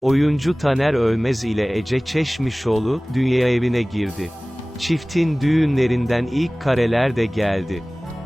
Oyuncu Taner Ölmez ile Ece Çeşmişoğlu, dünya evine girdi. Çiftin düğünlerinden ilk kareler de geldi.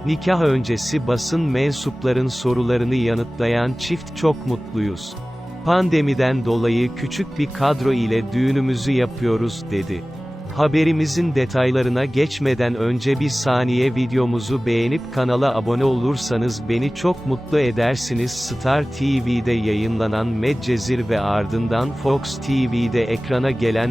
Nikah öncesi basın mensupların sorularını yanıtlayan çift çok mutluyuz. Pandemiden dolayı küçük bir kadro ile düğünümüzü yapıyoruz, dedi. Haberimizin detaylarına geçmeden önce bir saniye videomuzu beğenip kanala abone olursanız beni çok mutlu edersiniz. Star TV'de yayınlanan Medcezir ve ardından Fox TV'de ekrana gelen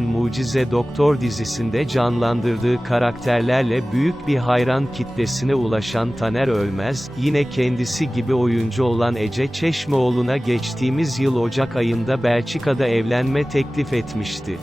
Mucize Doktor dizisinde canlandırdığı karakterlerle büyük bir hayran kitlesine ulaşan Taner Ölmez, yine kendisi gibi oyuncu olan Ece Çeşmeoğlu'na geçtiğimiz yıl Ocak ayında Belçika'da evlenme teklif etmişti.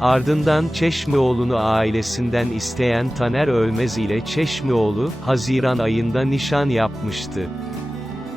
Ardından Çeşmeoğlu'nu ailesinden isteyen Taner Ölmez ile Çeşmeoğlu, Haziran ayında nişan yapmıştı.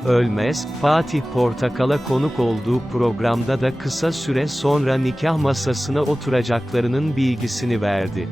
Ölmez, Fatih Portakal'a konuk olduğu programda da kısa süre sonra nikah masasına oturacaklarının bilgisini verdi.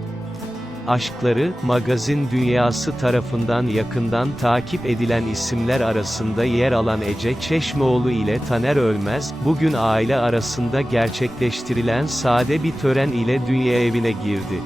Aşkları, magazin dünyası tarafından yakından takip edilen isimler arasında yer alan Ece Çeşmeoğlu ile Taner Ölmez, bugün aile arasında gerçekleştirilen sade bir tören ile dünya evine girdi.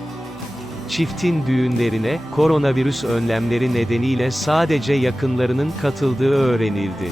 Çiftin düğünlerine, koronavirüs önlemleri nedeniyle sadece yakınlarının katıldığı öğrenildi.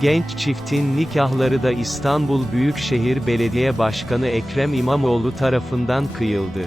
Genç çiftin nikahları da İstanbul Büyükşehir Belediye Başkanı Ekrem İmamoğlu tarafından kıyıldı.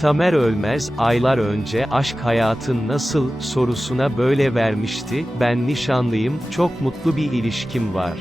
Tamer Ölmez, aylar önce aşk hayatın nasıl sorusuna böyle vermişti, ben nişanlıyım, çok mutlu bir ilişkim var.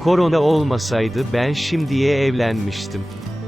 Korona olmasaydı ben şimdiye evlenmiştim.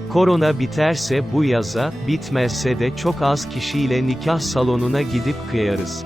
Korona biterse bu yaza, bitmezse de çok az kişiyle nikah salonuna gidip kıyarız.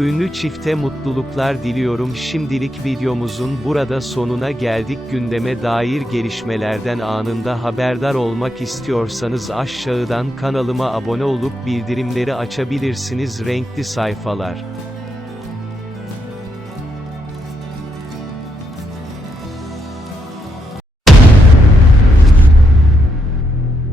Ünlü çifte mutluluklar diliyorum. Şimdilik videomuzun burada sonuna geldik. Gündeme dair gelişmelerden anında haberdar olmak istiyorsanız aşağıdan kanalıma abone olup bildirimleri açabilirsiniz. Renkli sayfalar.